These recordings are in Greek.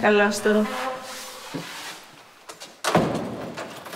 Καλώς το.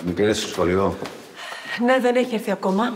Με πήρες στο σχολείο; Ναι, δεν έχει έρθει ακόμα.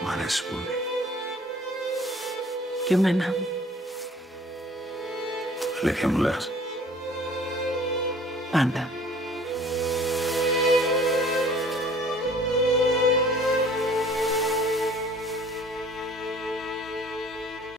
Μ' αρέσει πολύ. Και εμένα. Dejémoslas. Anda.